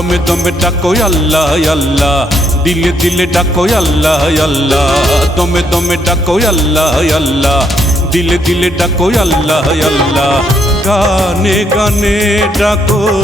দমে দমে ডাকো, আল্লাহ আল্লাহ। দিলে দিলে ডাকো, আল্লাহ আল্লাহ। দমে দমে ডাকো, আল্লাহ আল্লাহ। দিলে দিলে ডাকো, আল্লাহ আল্লাহ। গানে গানে ডাকো,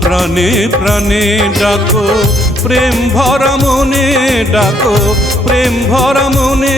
প্রাণে প্রাণে ডাকো। প্রেম ভরা মনে ডাকো, প্রেম ভরা মনে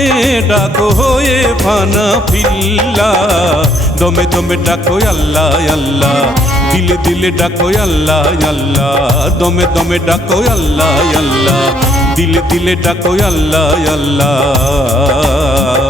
ডাকো। হয়ে ফানা ফিল্লা। দমে দমে ডাকো, আল্লাহ আল্লাহ। দিলে দিলে ডাকো আল্লাহ আল্লাহ। দমে দমে ডাকো আল্লাহ আল্লাহ। দিলে দিলে ডাকো আল্লাহ আল্লাহ।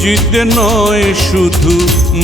মসজিদ নয়, শুধু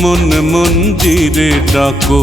মন মন্দিরে ডাকো।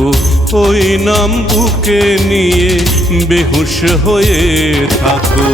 ওই নাম বুকে নিয়ে বেহুশ হয়ে থাকো।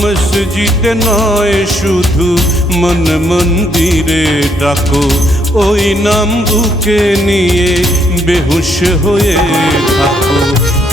মসজিদ নয়, শুধু মন মন্দিরে ডাকো। ওই নাম বুকে নিয়ে বেহুশ হয়ে থাকো।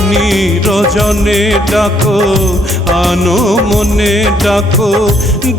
নিরজনে ডাকো, আনো মনে ডাকো।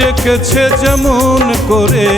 দেখেছে যেমন করে,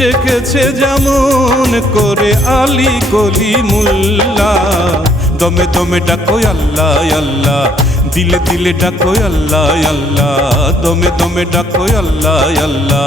দেখেছে যেমন করে আলি কলি মুল্লা। দমে দমে ডাকো, আল্লাহ আল্লাহ, দিলে দিলে ডাকো, আল্লাহ আল্লাহ। দমে দমে ডাকো, আল্লাহ আল্লাহ,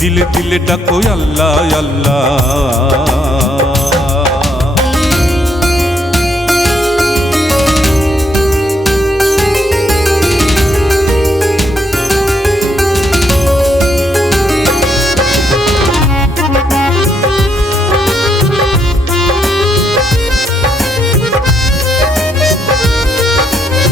দিলে দিলে ডাকো, আল্লাহ আল্লাহ।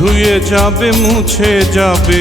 ধুয়ে যাবে, মুছে যাবে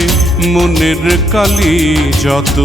মনের কালি যত।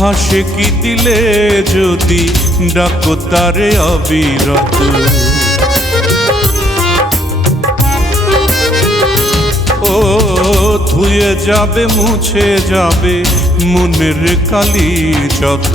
হাসে কি দিলে যদি ডাকো তারে অবিরত। ও, ধুয়ে যাবে, মুছে যাবে মনের কালি যত।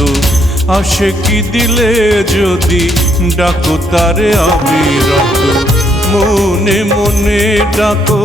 আসে কি দিলে যদি ডাকো তারে অবিরত। মনে মনে ডাকো,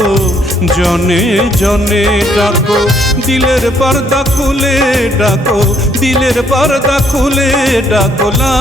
জনে জনে ডাকো। দিলের পর্দা খুলে ডাকো, দিলের পর্দা খুলে ডাকো। লা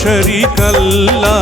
শরীক আল্লাহ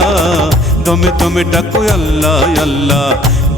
দমে দমে ডাকো আল্লাহ আল্লাহ।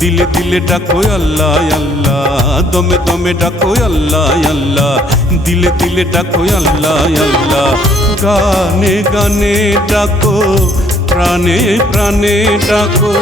দিলে দিলে ডাকো আল্লাহ আল্লাহ। দমে দমে ডাকো আল্লাহ আল্লাহ। দিলে দিলে ডাকো আল্লাহ আল্লাহ। গানে গানে ডাকো, প্রাণে প্রাণে ডাকো।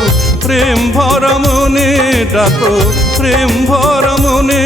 প্রেম ভরা মনে ডাকো প্রেম ভরা মনে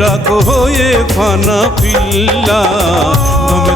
ডাকো হয়ে ফানা পিল্লা। দমে